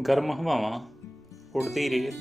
ਗਰਮ ਹਵਾਵਾਂ ਉੱਡਦੀ ਰੇਤ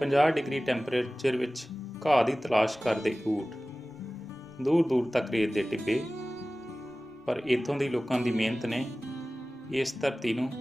50 ਡਿਗਰੀ ਟੈਂਪਰੇਚਰ ਵਿੱਚ ਘਾਹ ਦੀ ਤਲਾਸ਼ ਕਰਦੇ ਊਟ। ਦੂਰ ਦੂਰ ਤੱਕ ਰੇਤ ਦੇ ਟਿੱਬੇ। ਪਰ ਇੱਥੋਂ ਦੀ ਲੋਕਾਂ ਦੀ ਮਿਹਨਤ ਨੇ ਇਸ ਧਰਤੀ ਨੂੰ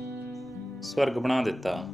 ਸਵਰਗ ਬਣਾ ਦਿੱਤਾ।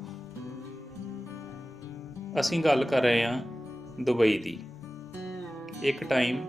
ਅਸੀਂ ਗੱਲ ਕਰ ਰਹੇ ਹਾਂ ਦੁਬਈ ਦੀ। ਇੱਕ ਟਾਈਮ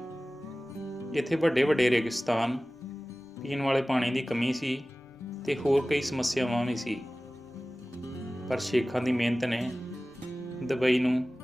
ਇੱਥੇ ਵੱਡੇ ਵੱਡੇ ਰੇਗਿਸਤਾਨ ਪੀਣ ਵਾਲੇ ਪਾਣੀ ਦੀ ਕਮੀ ਸੀ ਤੇ ਹੋਰ ਕਈ ਸਮੱਸਿਆਵਾਂ ਵੀ ਸੀ। ਪਰ ਸ਼ੇਖਾਂ ਦੀ ਮਿਹਨਤ ਨੇ ਦੁਬਈ ਨੂੰ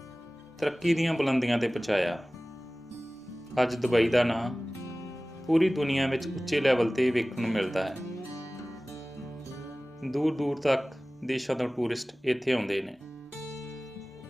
ਤਰੱਕੀ ਦੀਆਂ ਬੁਲੰਦੀਆਂ ਤੇ ਪਹੁੰਚਾਇਆ। ਅੱਜ ਦੁਬਈ ਦਾ ਨਾਂ ਪੂਰੀ ਦੁਨੀਆ ਵਿੱਚ ਉੱਚੇ ਲੈਵਲ ਤੇ ਵੇਖਣ ਨੂੰ ਮਿਲਦਾ ਹੈ। ਦੂਰ ਦੂਰ ਤੱਕ ਦੇਸ਼ਾਂ ਤੋਂ ਟੂਰਿਸਟ ਇੱਥੇ ਆਉਂਦੇ ਨੇ।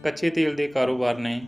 ਕੱਚੇ ਤੇਲ ਦੇ ਕਾਰੋਬਾਰ ਨੇ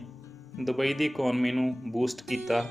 ਦੁਬਈ ਦੀ ਇਕਨੋਮੀ ਨੂੰ ਬੂਸਟ ਕੀਤਾ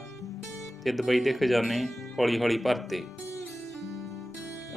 ਤੇ ਦੁਬਈ ਦੇ ਖਜ਼ਾਨੇ ਹੌਲੀ-ਹੌਲੀ ਭਰਤੇ।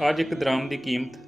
ਅੱਜ ਇੱਕ ਦਰਾਮ ਦੀ ਕੀਮਤ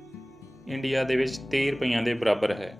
ਇੰਡੀਆ ਦੇ ਵਿੱਚ 23 ਰੁਪਈਆਂ ਦੇ ਬਰਾਬਰ ਹੈ।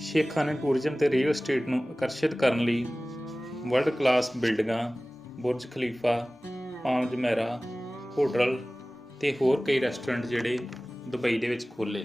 ਸ਼ੇਖਾਂ ਨੇ ਟੂਰਿਜ਼ਮ ਤੇ ਰੀਅਲ ਏਸਟੇਟ ਨੂੰ ਆਕਰਸ਼ਿਤ ਕਰਨ ਲਈ ਵਰਲਡ ਕਲਾਸ ਬਿਲਡਿੰਗਾਂ Burj Khalifa Palm Jumeirah hotel ਤੇ ਹੋਰ ਕਈ ਰੈਸਟੋਰੈਂਟ ਜਿਹੜੇ ਦੁਬਈ ਦੇ ਵਿੱਚ ਖੋਲੇ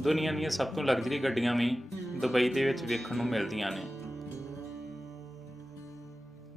ਦੁਨੀਆ ਦੀਆਂ ਸਭ ਤੋਂ ਲਗਜ਼ਰੀ ਗੱਡੀਆਂ ਵੀ ਦੁਬਈ ਦੇ ਵਿੱਚ ਵੇਖਣ ਨੂੰ ਮਿਲਦੀਆਂ ਨੇ।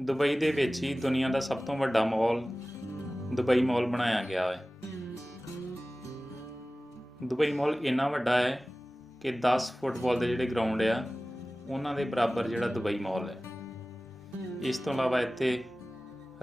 ਦੁਬਈ ਦੇ ਵਿੱਚ ਹੀ ਦੁਨੀਆ ਦਾ ਸਭ ਤੋਂ ਵੱਡਾ ਮਾਲ ਦੁਬਈ ਮਾਲ ਬਣਾਇਆ ਗਿਆ ਹੈ। ਦੁਬਈ ਮਾਲ ਇੰਨਾ ਵੱਡਾ ਹੈ ਕਿ 10 ਫੁੱਟਬਾਲ ਦੇ ਜਿਹੜੇ ਗਰਾਊਂਡ ਆ, ਉਹਨਾਂ ਦੇ ਬਰਾਬਰ ਜਿਹੜਾ ਦੁਬਈ ਮਾਲ ਹੈ। ਇਸ ਤੋਂ ਇਲਾਵਾ ਇੱਥੇ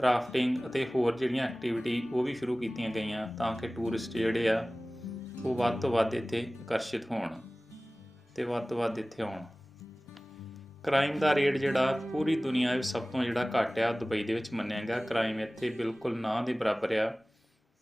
ਰਾਫਟਿੰਗ ਅਤੇ ਹੋਰ ਜਿਹੜੀਆਂ ਐਕਟੀਵਿਟੀ ਉਹ ਵੀ ਸ਼ੁਰੂ ਕੀਤੀਆਂ ਗਈਆਂ ਤਾਂ ਕਿ ਟੂਰਿਸਟ ਜਿਹੜੇ ਆ, ਉਹ ਵੱਧ ਤੋਂ ਵੱਧ ਇੱਥੇ ਆਕਰਸ਼ਿਤ ਹੋਣ ਤੇ ਵੱਧ ਤੋਂ ਵੱਧ ਇੱਥੇ ਆਉਣ। ਕ੍ਰਾਈਮ ਦਾ ਰੇਟ ਜਿਹੜਾ ਪੂਰੀ ਦੁਨੀਆ ਵਿੱਚ ਸਭ ਤੋਂ ਜਿਹੜਾ ਘੱਟ ਆ, ਦੁਬਈ ਦੇ ਵਿੱਚ ਮੰਨਿਆ ਗਿਆ। ਕ੍ਰਾਈਮ ਇੱਥੇ ਬਿਲਕੁਲ ਨਾ ਦੇ ਬਰਾਬਰ ਆ।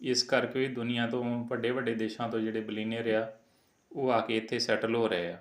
ਇਸ ਕਰਕੇ ਵੀ ਦੁਨੀਆ ਤੋਂ ਵੱਡੇ ਵੱਡੇ ਦੇਸ਼ਾਂ ਤੋਂ ਜਿਹੜੇ ਬਲੀਨੀਅਰ ਆ, ਉਹ ਆ ਕੇ ਇੱਥੇ ਸੈਟਲ ਹੋ ਰਹੇ ਆ।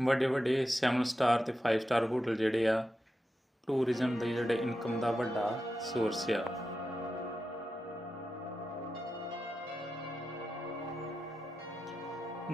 ਵੱਡੇ ਵੱਡੇ 7 ਸਟਾਰ ਤੇ 5 ਸਟਾਰ ਹੋਟਲ ਜਿਹੜੇ ਆ ਟੂਰਿਜ਼ਮ ਦੇ ਜਿਹੜੇ ਇਨਕਮ ਦਾ ਵੱਡਾ ਸੋਰਸ ਆ।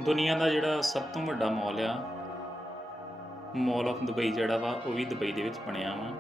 ਦੁਨੀਆ ਦਾ ਜਿਹੜਾ ਸਭ ਤੋਂ ਵੱਡਾ ਮਾਲ ਆ ਮਾਲ ਆਫ ਦੁਬਈ ਜਿਹੜਾ ਵਾ, ਉਹ ਵੀ ਦੁਬਈ ਦੇ ਵਿੱਚ ਬਣਿਆ ਵਾ।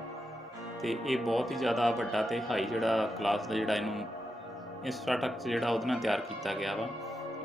ਤੇ ਇਹ ਬਹੁਤ ਹੀ ਜ਼ਿਆਦਾ ਵੱਡਾ ਤੇ ਹਾਈ ਜਿਹੜਾ ਕਲਾਸ ਦਾ ਜਿਹੜਾ ਇਹਨੂੰ ਇੰਫਰਾਸਟ੍ਰਕਚਰ ਜਿਹੜਾ ਉਹਦੇ ਨਾਲ ਤਿਆਰ ਕੀਤਾ ਗਿਆ ਵਾ।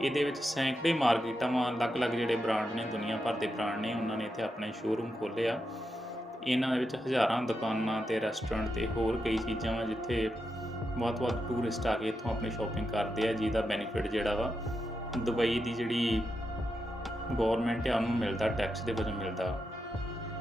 ਇਹਦੇ ਵਿੱਚ ਸੈਂਕੜੇ ਮਾਰਕੀਟਾਂ ਵਾ, ਅਲੱਗ-ਅਲੱਗ ਜਿਹੜੇ ਬ੍ਰਾਂਡ ਨੇ, ਦੁਨੀਆ ਭਰ ਦੇ ਬ੍ਰਾਂਡ ਨੇ, ਉਹਨਾਂ ਨੇ ਇੱਥੇ ਆਪਣੇ ਸ਼ੋਰੂਮ ਖੋਲ੍ਹੇ ਆ। ਇਹਨਾਂ ਦੇ ਵਿੱਚ ਹਜ਼ਾਰਾਂ ਦੁਕਾਨਾਂ ਤੇ ਰੈਸਟੋਰੈਂਟ ਤੇ ਹੋਰ ਕਈ ਚੀਜ਼ਾਂ ਵਾ, ਜਿੱਥੇ ਬਹੁਤ-ਬਹੁਤ ਟੂਰਿਸਟ ਆ ਕੇ ਇੱਥੋਂ ਆਪਣੀ ਸ਼ਾਪਿੰਗ ਕਰਦੇ ਆ, ਜਿਹਦਾ ਬੈਨੀਫਿਟ ਜਿਹੜਾ ਵਾ ਦੁਬਈ ਦੀ ਜਿਹੜੀ ਗਵਰਨਮੈਂਟ ਆ, ਉਹਨੂੰ ਮਿਲਦਾ ਟੈਕਸ ਦੇ ਵਜੋਂ ਮਿਲਦਾ।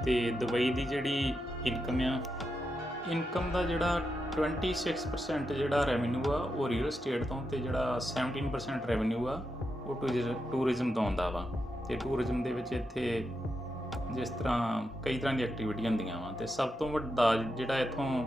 ਤੇ ਦੁਬਈ ਦੀ ਜਿਹੜੀ ਇਨਕਮ ਆ ਇਨਕਮ ਦਾ ਜਿਹੜਾ 26% ਜਿਹੜਾ ਰੈਵਨਿਊ ਆ, ਉਹ ਰੀਅਲ ਏਸਟੇਟ ਤੋਂ ਤੇ ਜਿਹੜਾ 17% ਰੈਵਨਿਊ ਆ, ਉਹ ਟੂਰਿਜ਼ਮ ਤੋਂ ਆਉਂਦਾ ਵਾ। ਤੇ ਟੂਰਿਜ਼ਮ ਦੇ ਵਿੱਚ ਇੱਥੇ ਜਿਸ ਤਰ੍ਹਾਂ ਕਈ ਤਰ੍ਹਾਂ ਦੀ ਐਕਟੀਵਿਟੀਆਂ ਹੁੰਦੀਆਂ ਵਾ। ਤੇ ਸਭ ਤੋਂ ਵੱਡਾ ਜਿਹੜਾ ਇਥੋਂ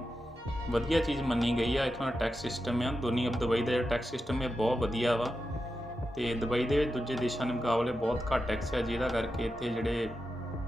ਵਧੀਆ ਚੀਜ਼ ਮੰਨੀ ਗਈ ਆ, ਇਥੋਂ ਦਾ ਟੈਕਸ ਸਿਸਟਮ ਆ। ਦੁਨੀਆ ਦੁਬਈ ਦਾ ਜਿਹੜਾ ਟੈਕਸ ਸਿਸਟਮ ਹੈ ਬਹੁਤ ਵਧੀਆ ਵਾ। ਤੇ ਦੁਬਈ ਦੇ ਵਿੱਚ ਦੂਜੇ ਦੇਸ਼ਾਂ ਦੇ ਮੁਕਾਬਲੇ ਬਹੁਤ ਘੱਟ ਟੈਕਸ ਹੈ ਜਿਹਦਾ ਕਰਕੇ ਇੱਥੇ ਜਿਹੜੇ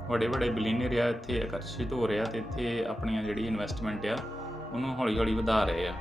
ਵੱਡੇ ਵੱਡੇ ਬਿਲੀਨੀਅਰ ਆ, ਇੱਥੇ ਆਕਰਸ਼ਿਤ ਹੋ ਰਿਹਾ ਤੇ ਇੱਥੇ ਆਪਣੀਆਂ ਜਿਹੜੀ ਇਨਵੈਸਟਮੈਂਟ ਆ, ਉਹਨੂੰ ਹੌਲੀ ਹੌਲੀ ਵਧਾ ਰਹੇ ਆ।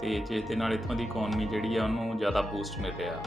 ਤੇ ਜਿਸ ਦੇ ਨਾਲ ਇੱਥੋਂ ਦੀ ਇਕਨੋਮੀ ਜਿਹੜੀ ਆ, ਉਹਨੂੰ ਜ਼ਿਆਦਾ ਬੂਸਟ ਮਿਲ ਰਿਹਾ।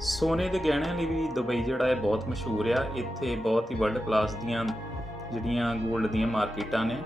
ਸੋਨੇ ਦੇ ਗਹਿਣਿਆਂ ਲਈ ਵੀ ਦੁਬਈ ਜਿਹੜਾ ਹੈ ਬਹੁਤ ਮਸ਼ਹੂਰ ਆ। ਇੱਥੇ ਬਹੁਤ ਹੀ ਵਰਲਡ ਕਲਾਸ ਦੀਆਂ ਜਿਹੜੀਆਂ 골ਡ ਦੀਆਂ ਮਾਰਕੀਟਾਂ ਨੇ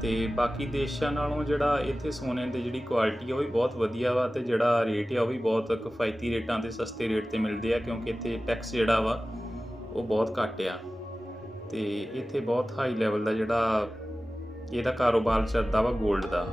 ਤੇ ਬਾਕੀ ਦੇਸ਼ਾਂ ਨਾਲੋਂ ਜਿਹੜਾ ਇੱਥੇ ਸੋਨੇ ਦੀ ਜਿਹੜੀ ਕੁਆਲਿਟੀ ਆ ਉਹ ਵੀ ਬਹੁਤ ਵਧੀਆ ਵਾ ਤੇ ਜਿਹੜਾ ਰੇਟ ਆ ਉਹ ਵੀ ਬਹੁਤ ਕਿਫਾਇਤੀ ਰੇਟਾਂ ਤੇ ਸਸਤੇ ਰੇਟ ਤੇ ਮਿਲਦੇ ਆ ਕਿਉਂਕਿ ਇੱਥੇ ਟੈਕਸ ਜਿਹੜਾ ਵਾ ਉਹ ਬਹੁਤ ਘੱਟ ਆ। ਤੇ ਇੱਥੇ ਬਹੁਤ ਹਾਈ ਲੈਵਲ ਦਾ ਜਿਹੜਾ ਇਹਦਾ ਕਾਰੋਬਾਰ ਚੱਲਦਾ ਵਾ 골ਡ ਦਾ।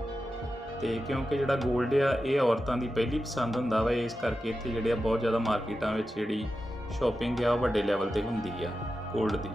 ਤੇ ਕਿਉਂਕਿ ਜਿਹੜਾ 골ਡ ਆ ਇਹ ਔਰਤਾਂ ਦੀ ਪਹਿਲੀ ਪਸੰਦ ਹੁੰਦਾ ਵਾ, ਇਸ ਕਰਕੇ ਇੱਥੇ ਜਿਹੜੇ ਆ ਬਹੁਤ ਜ਼ਿਆਦਾ ਮਾਰਕੀਟਾਂ ਵਿੱਚ ਜਿਹੜੀ ਸ਼ਾਪਿੰਗ ਆ ਉਹ ਵੱਡੇ ਲੈਵਲ ਤੇ ਹੁੰਦੀ ਆ 골ਡ ਦੀ।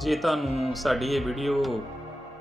ਜੇ ਤੁਹਾਨੂੰ ਸਾਡੀ ਇਹ ਵੀਡੀਓ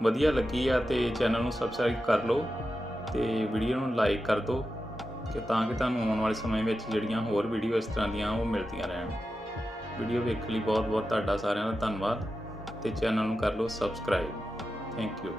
ਵਧੀਆ ਲੱਗੀ ਆ ਤੇ ਚੈਨਲ ਨੂੰ ਸਬਸਕ੍ਰਾਈਬ ਕਰ ਲਓ ਤੇ ਵੀਡੀਓ ਨੂੰ ਲਾਈਕ ਕਰ ਦਿਓ ਕਿ ਤਾਂ ਕਿ ਤੁਹਾਨੂੰ ਆਉਣ ਵਾਲੇ ਸਮੇਂ ਵਿੱਚ ਜਿਹੜੀਆਂ ਹੋਰ ਵੀਡੀਓ ਇਸ ਤਰ੍ਹਾਂ ਦੀਆਂ ਉਹ ਮਿਲਦੀਆਂ ਰਹਿਣ। ਵੀਡੀਓ ਵੇਖਣ ਲਈ ਬਹੁਤ ਬਹੁਤ ਤੁਹਾਡਾ ਸਾਰਿਆਂ ਦਾ ਧੰਨਵਾਦ ਤੇ ਚੈਨਲ ਨੂੰ ਕਰ ਲਓ ਸਬਸਕ੍ਰਾਈਬ ਥੈਂਕ ਯੂ